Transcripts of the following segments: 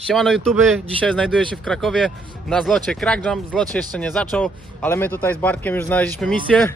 Siemano YouTube, dzisiaj znajduję się w Krakowie na zlocie Crackjump. Zlot się jeszcze nie zaczął, ale my tutaj z Bartkiem już znaleźliśmy misję.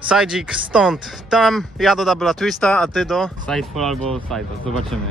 Sajdzik stąd tam, ja do Double Twista, a ty do... Sideful albo side, zobaczymy.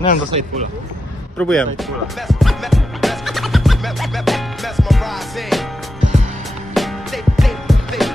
Nie wiem, do sidefula. Próbujemy.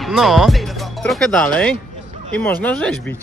No, trochę dalej i można rzeźbić.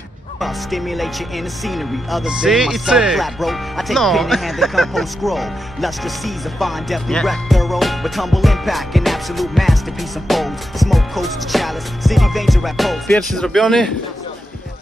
Stimulate your inner scenery. Other See, than my it's a- flat, bro. I take No. pen and hand the compost scroll. Lustrous seas of fine, deftly Yeah. wreck thorough. With humble impact and absolute masterpiece unfolds. Smoke coats to chalice. City veins are at pulse. Pierwszy zrobiony,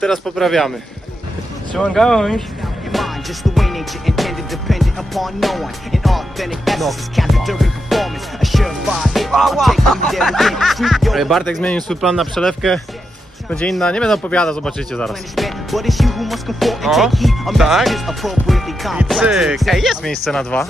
teraz poprawiamy. Trzymam gałąź. Your mind, just the way nature intended, dependent upon no one. An authentic essence is captured during performance. A surefire hit. I'm taking you there within. Street yo. E, Bartek zmienił swój plan na przelewkę. Będzie inna, nie będę opowiadał, zobaczycie zaraz. O, tak. I cyk. Ej, jest miejsce na dwa.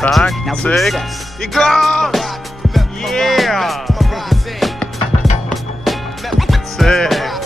Tak, cyk. I go! Yeah! Cyk.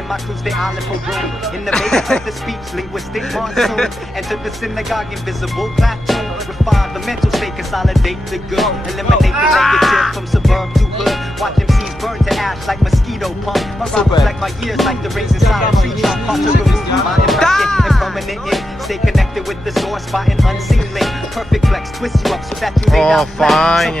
My crew's the island for room. In the maze of the speech, linguistic monsoon. Enter the synagogue, invisible platoon. Refine the mental state, consolidate the good. Eliminate the negative from suburb to hood. Watch MCs burn to ash like mosquito pump. My rhymes reflect my years like the rains inside a tree trunk. Hard to remove my impression and permanent ink. Stay connected with the source by an unseen link. Perfect flex, twist you up so that you lay Oh, flat. fine.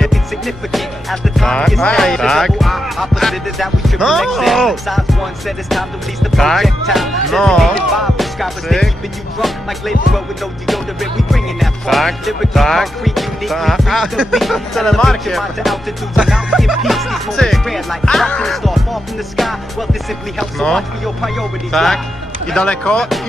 Something insignificant as the time Tak, gets tak, down. tak. Visible eye, opposite is that we triple No. Size one said it's time to release the projectile. No. Designated by prescribers, they Cyk. keeping you drunk like laborer with no deodorant. We bringing that funk. Lyrically tak, concrete, unique, tak. we freak the beat. Telemarkiem. Elevate your mind to altitudes and mountain peaks. These moments rare like dropping a star fall from the sky. Well, this simply helps. So watch for your priorities. Tak. I daleko. I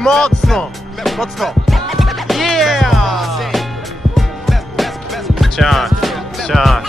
mocno. Mocno. Ciach, ciach,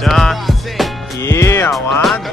ciach. Yeah, ładnie.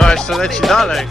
No, jeszcze leci dalej.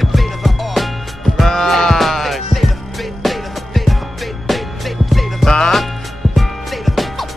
Nice. Ta.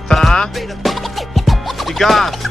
Ta. I.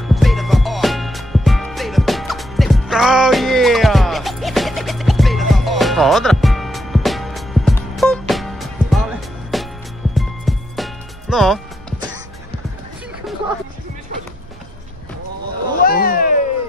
No.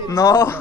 No,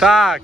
Tak.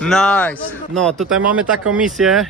nice. No, tutaj mamy taką misję.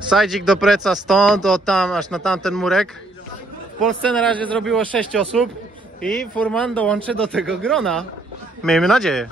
Sajdzik do preca stąd, o tam, aż na tamten murek. W Polsce na razie zrobiło 6 osób i Furman dołączy do tego grona. Miejmy nadzieję.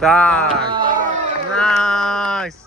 Tak. Nice.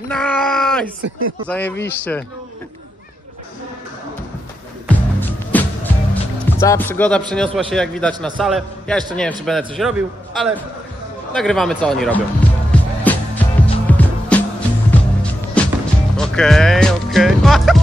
Nice. Zajebiście. Cała przygoda przeniosła się jak widać na salę. Ja jeszcze nie wiem czy będę coś robił, ale nagrywamy co oni robią. Okej, okej. Take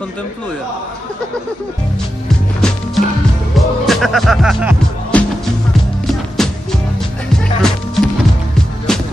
Kontempluję.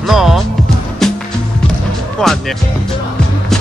No. Ładnie.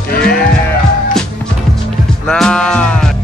Yeah. Nice.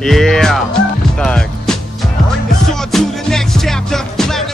Yeah! Tak,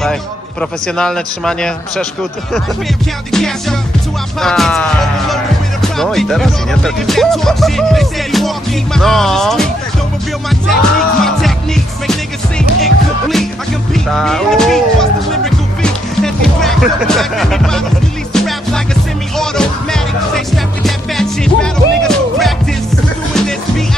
tak. Profesjonalne trzymanie przeszkód. no interacinientă Não. Da,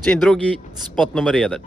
Dzień tá. drugi, spot numer jeden.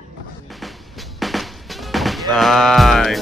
Nice.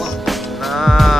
Nice.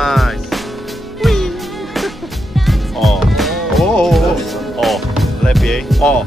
O, o. Lepiej. O.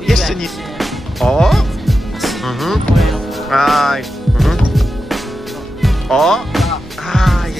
Jeszcze nie. O. Mhm. Nice. Mhm. O. Aj.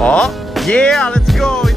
O. Yeah, let's go. I.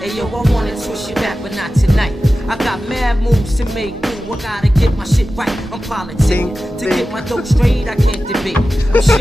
Hey yo, I wanna twist you back, but not tonight. I got mad moves to make. Ooh, I gotta get my shit right. I'm politicking. To get my dope straight, I can't debate.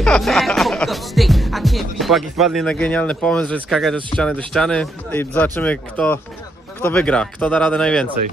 I'm mad coke upstate. I can't be. Chłopaki wpadli na genialny pomysł, że skakać od ściany do ściany i zobaczymy kto, kto wygra, kto da radę najwięcej.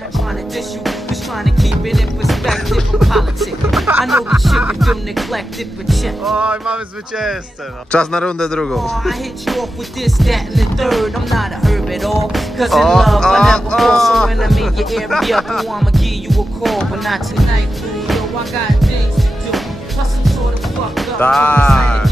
Trying to diss you, just trying to keep it in perspective. I'm politicking. I know this shit can feel neglected, but check. Oj, mamy zwycięzcę. No. Czas na rundę drugą. Oh, I hit you off with this, that, and the third. I'm not a herb at all. Cause in Oh, love, I oh, never fall. oh. So ah. when I'm in your area, boo, I'ma give you a call. But not tonight, boo. Yo, I got things to do. Plus, I'm sort of fucked up.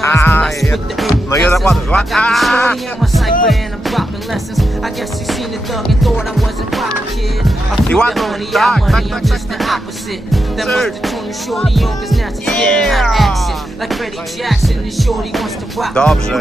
Ah, yeah. No. I got the Ah. shorty in my cipher and I'm dropping lessons. I guess you seen the thug and thought I wasn't proper, kid. I You feel want that money, out money, I'm just the opposite. That Sir. must have turned the shorty on, cause now she's getting hot action. Like Freddie Jackson, the shorty wants to rock. Dobrze.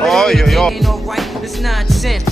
Oj, oj, oj.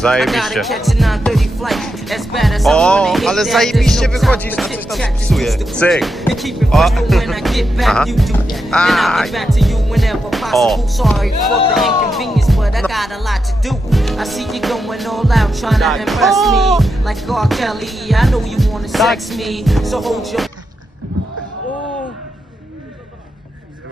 Zajebiście. gotta catch a 9:30 flight. As bad as I O, ale zajebiście wychodzisz, a coś tam psuje. Cyk. O. Aha. You do that. And I'll get back to you whenever possible. Sorry for the inconvenience, but I got a lot to do. I see you going all out trying to impress me. Like R. Kelly, I know you wanna sex me. So hold your.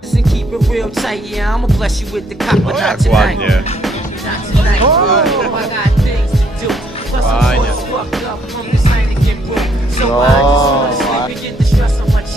And keep it real tight, yeah. I'ma bless you with the cop, but not tonight. Not tonight. Oh, I got things to do. Plus, I'm Fajnie. sort of fucked up from this Heineken brew. So No, I just wanna sleep and get the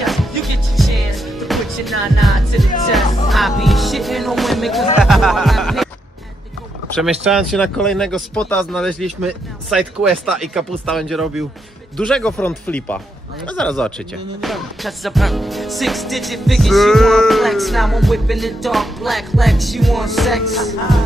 chest. You get your chance to put your nine to the test. I be shitting on women cause Przemieszczając się na kolejnego spota, znaleźliśmy sidequesta i kapusta będzie robił dużego front flipa. A zaraz zobaczycie. Cause I've earned six digit figures, she want flex. Now I'm whipping the dark black legs, she want sex.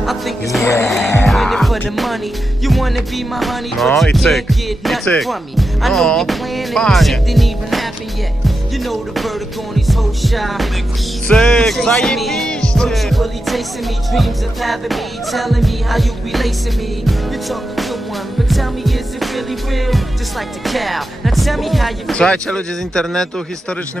I think it's funny, you in it for the money. You wanna be my honey, No, but i you cyk, can't get i nothing cyk. from me. I know No, you're playing and fajnie. the shit didn't even happen yet. You know the verdict on these whole shy. Cyk, Chasing me, virtually tasting me, dreams of having me, telling me how you be lacing me. You're talking to one, but tell me, is it really real? Just like the cow. Now tell me how you. Słuchajcie ludzie z internetu, historyczny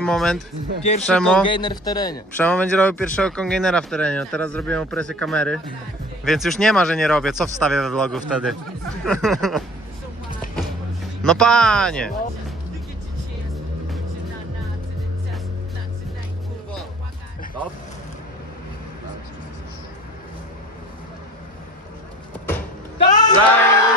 moment. Pierwszy Przemo. kontener w terenie. Przemo będzie robił pierwszego kongenera w terenie. No Teraz zrobiłem opresję kamery. Więc już nie ma, że nie robię. Co wstawię we vlogu wtedy? No panie!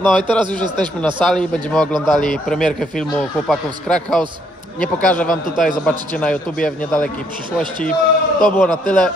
No i teraz już jesteśmy na sali, będziemy oglądali premierkę filmu Chłopaków z Crackhouse. Nie pokażę wam tutaj, zobaczycie na YouTubie w niedalekiej przyszłości. To było na tyle.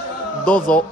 Dozo.